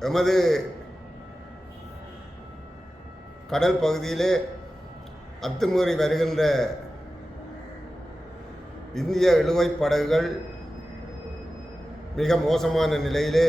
எமது கடல் பகுதியிலே அத்துமீறி வருகின்ற இந்திய இழுவை படகுகள் மிக மோசமான நிலையிலே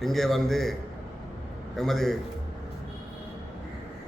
இங்கே வந்து எமது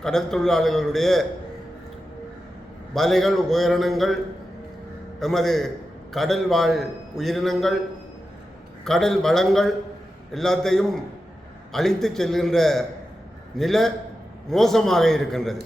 கடல் தொழிலாளர்களுடைய வலைகள் உபகரணங்கள் எமது கடல் வாழ் உயிரினங்கள் கடல் வளங்கள் எல்லாத்தையும் அழித்து செல்கின்ற நில மோசமாக இருக்கின்றது.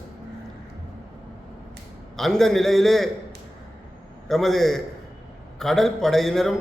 அந்த நிலையிலே எமது கடல் படையினரும்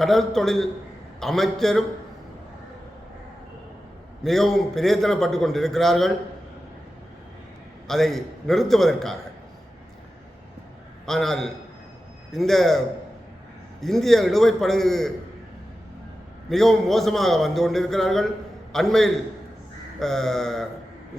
கடல் தொழில் அமைச்சரும் மிகவும் பிரயத்தனப்பட்டு கொண்டிருக்கிறார்கள். அதை நிறுத்துவதற்காக. ஆனால் இந்த இந்திய இழுவைப்படகு மிகவும் மோசமாக வந்து கொண்டிருக்கிறார்கள். அண்மையில்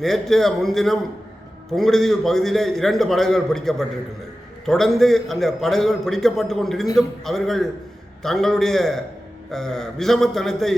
நேற்றைய முன்தினம் புங்குடுதீவு பகுதியிலே இரண்டு படகுகள் பிடிக்கப்பட்டிருக்கின்றன. தொடர்ந்து அந்த படகுகள் பிடிக்கப்பட்டு கொண்டிருந்தும் அவர்கள் தங்களுடைய விஷமத்தனத்தை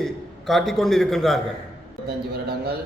காட்டிக் கொண்டிருக்கின்றார்கள். முப்பத்தஞ்சு வருடங்கள்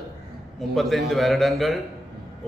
முப்பத்தைந்து வருடங்கள்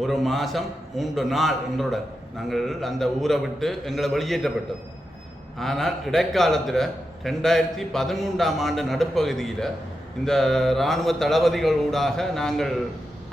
ஒரு மாதம் மூன்று நாள் என்றுடன் நாங்கள் அந்த ஊரை விட்டு எங்களை வெளியேற்றப்பட்டோம். ஆனால் இடைக்காலத்தில் ரெண்டாயிரத்தி பதிமூன்றாம் ஆண்டு நடுப்பகுதியில் இந்த இராணுவ தளபதிகள் ஊடாக நாங்கள்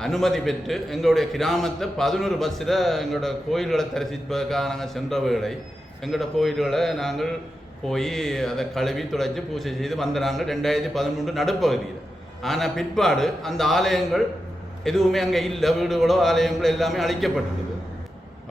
அனுமதி பெற்று எங்களுடைய கிராமத்தை பதினோரு பஸ்ஸில் எங்களோட கோயில்களை தரிசிப்பதற்காக நாங்கள் சென்ற வேளை எங்களோட கோயில்களை நாங்கள் போய் அதை கழுவி துடைச்சி பூஜை செய்து வந்த நாங்கள் ரெண்டாயிரத்தி பதிமூன்று நடுப்பகுதியில். ஆனால் பிற்பாடு அந்த ஆலயங்கள் எதுவுமே அங்கே இல்லை வீடுகளோ ஆலயங்களோ எல்லாமே அழிக்கப்பட்டது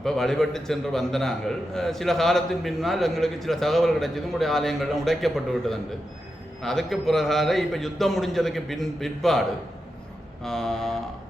அப்போ வழிபட்டு சென்று வந்த நாங்கள் சில காலத்தின் பின்னால் எங்களுக்கு சில தகவல் கிடைச்சது. உங்களுடைய ஆலயங்கள்லாம் உடைக்கப்பட்டு விட்டதுண்டு. அதுக்கு பிறகால இப்போ யுத்தம் முடிஞ்சதுக்கு பின் பிற்பாடு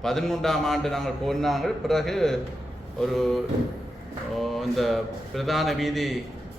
பதிமூன்றாம் ஆண்டு நாங்கள் போனாங்கள் பிறகு ஒரு இந்த பிரதான வீதி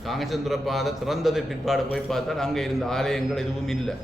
காங்கச்சந்திர பாதை திறந்தது. பிற்பாடு போய் பார்த்தால் அங்கே இருந்த ஆலயங்கள் எதுவும் இல்லை.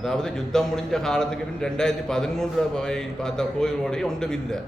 அதாவது யுத்தம் முடிஞ்ச காலத்துக்கு பின் ரெண்டாயிரத்தி பதிமூன்றில் போய் பார்த்த கோயிலோடைய ஒன்றும் இல்லை.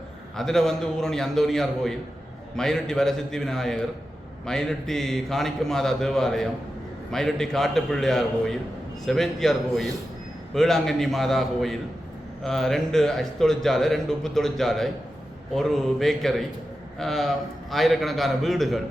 அதில் வந்து ஊரணி அந்தோனியார் கோயில். மயிலொட்டி வரசித்தி விநாயகர் மயிலொட்டி காணிக்க மாதா தேவாலயம் மயிலொட்டி காட்டுப்பிள்ளையார் கோயில் செவேத்தியார் கோயில் வேளாங்கண்ணி மாதா கோயில் ரெண்டு அஸ் தொழிற்சாலை ரெண்டு உப்பு தொழிற்சாலை ஒரு பேக்கரி ஆயிரக்கணக்கான வீடுகள்.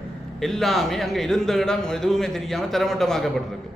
எல்லாமே அங்கே இருந்த இடம் எதுவுமே தெரியாமல் தரமட்டமாக்கப்பட்டிருக்கு.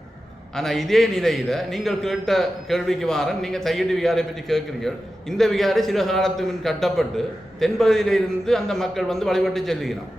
ஆனால் இதே நிலையில் நீங்கள் கேட்ட கேள்விக்கு வாரன் நீங்கள் தையடி விகாரை பற்றி கேட்குறீர்கள். இந்த விகாரை சில காலத்துக்கு முன் கட்டப்பட்டு தென்பகுதியிலிருந்து அந்த மக்கள் வந்து வழிபட்டு செல்கிறோம்